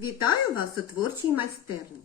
Вітаю вас у творчій майстерні.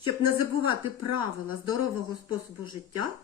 Щоб не забувати правила здорового способу життя,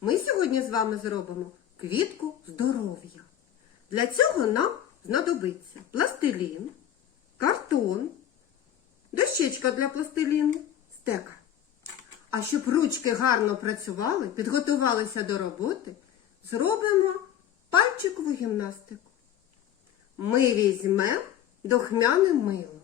ми сьогодні з вами зробимо квітку здоров'я. Для цього нам знадобиться пластилін, картон, дощечка для пластиліну, стека. А щоб ручки гарно працювали, підготувалися до роботи, зробимо пальчикову гімнастику. Ми візьмемо духмяне мило.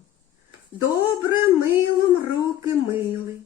Добре милом руки мили.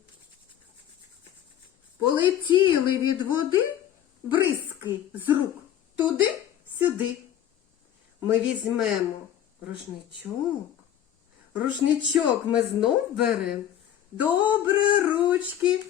Полетіли від води бризки з рук туди-сюди. Ми візьмемо рушничок. Рушничок ми знов беремо. Добре ручки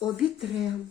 обітрем.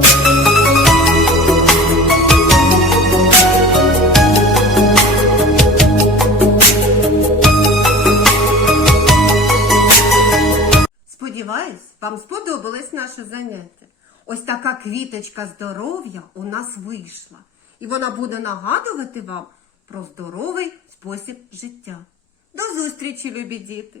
Сподіваюсь, вам сподобалось наше заняття. Ось така квіточка здоров'я у нас вийшла. І вона буде нагадувати вам про здоровий спосіб життя. До зустрічі, любі діти!